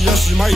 she she my,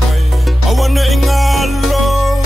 my I wanna ingalo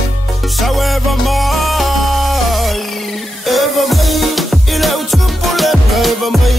Showever my Ever my Ina utupule Ever my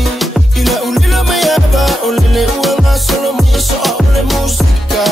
Ina ulila mayaba Ulile uwe ngasolo Miso aole musika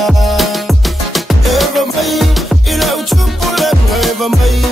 Ever my Ina utupule Ever my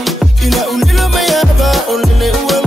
Ina ulila mayaba Ulile uwe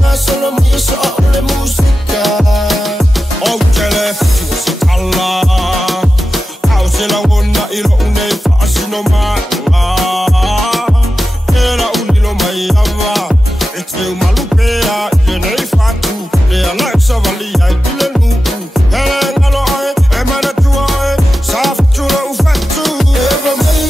around. It's new, my look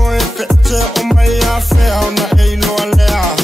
må effekter om meg er fair når ain't no ler.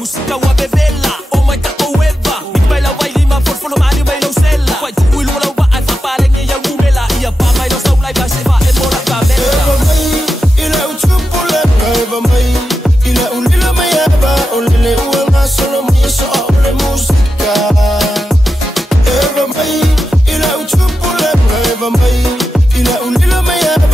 música o a beberla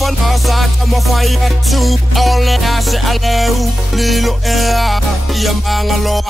for now, I'm a fire too. All the ash, I love, Lilo air, Yamangalo.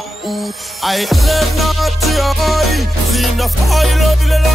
I live not to I see the fire, love, Lila,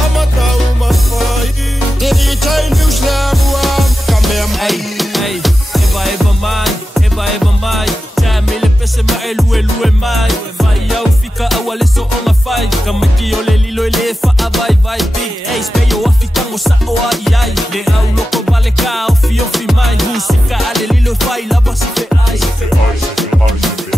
I'm a town, my fire. time you try to slam? Come here, my. Eba, I man, eba, eba, man. Jamil, pese, ma, elue, elue, man. Fire, fika, awale, so on a fire. Come, Kio, Lili.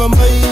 never made